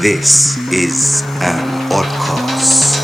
This is an oddcast.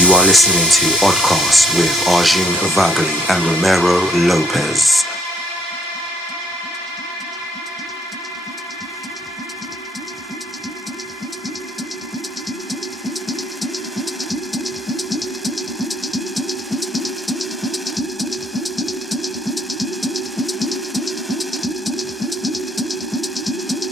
You are listening to Oddcast with Arjun Vagale and Ramiro Lopez.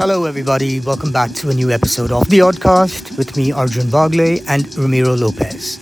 Hello, everybody. Welcome back to a new episode of The Oddcast with me, Arjun Vagale, and Ramiro Lopez.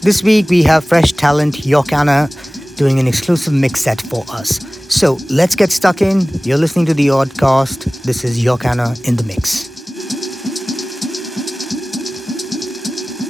This week, we have fresh talent Yokana doing an exclusive mix set for us. So let's get stuck in. You're listening to The Oddcast. This is Yokana in the mix.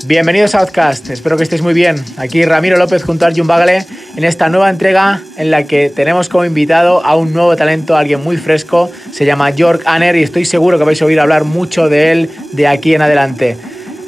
Bienvenidos a Oddcast, espero que estéis muy bien. Aquí Ramiro López junto a Arjun Vagale en esta nueva entrega en la que tenemos como invitado a un nuevo talento, alguien muy fresco, se llama York Anner y estoy seguro que vais a oír hablar mucho de él de aquí en adelante.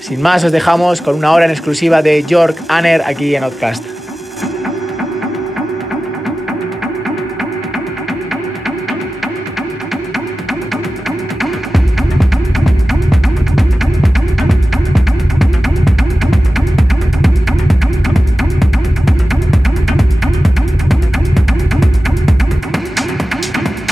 Sin más, os dejamos con una hora en exclusiva de York Anner aquí en Outcast.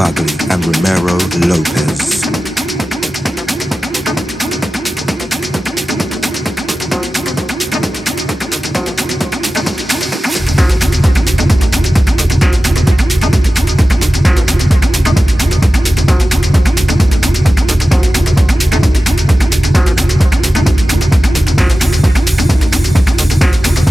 Vagale and Ramiro Lopez.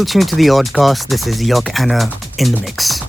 Still tuned to the Oddcast. This is Yok Anna in the mix.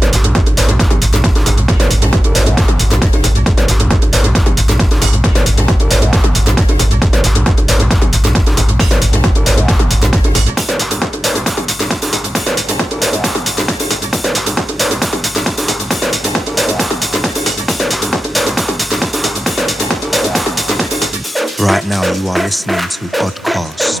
right now you are listening to Oddcast.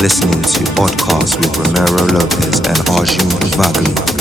Listening to Oddcast with Ramiro Lopez and Arjun Vagale.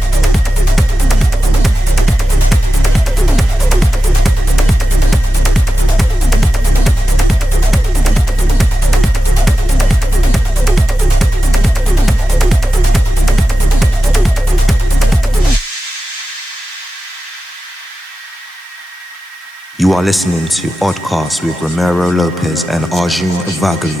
Are listening to Oddcast with Ramiro Lopez and Arjun Vagale.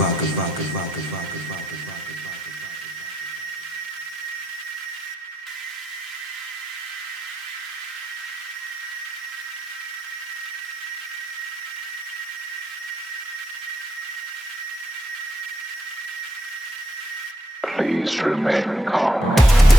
Please remain calm.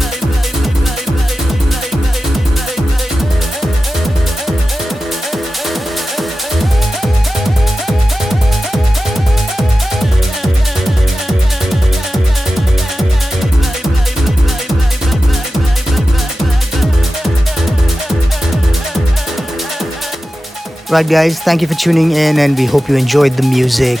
Guys, thank you for tuning in and we hope you enjoyed the music.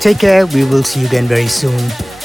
Take care. We will see you again very soon.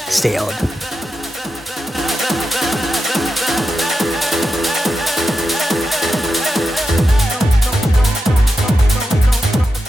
Stay out.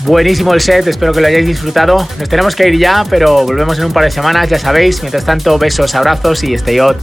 Buenísimo el set, espero que lo hayáis disfrutado. Nos tenemos que ir ya, pero volvemos en un par de semanas, ya sabéis. Mientras tanto, besos, abrazos y stay hot.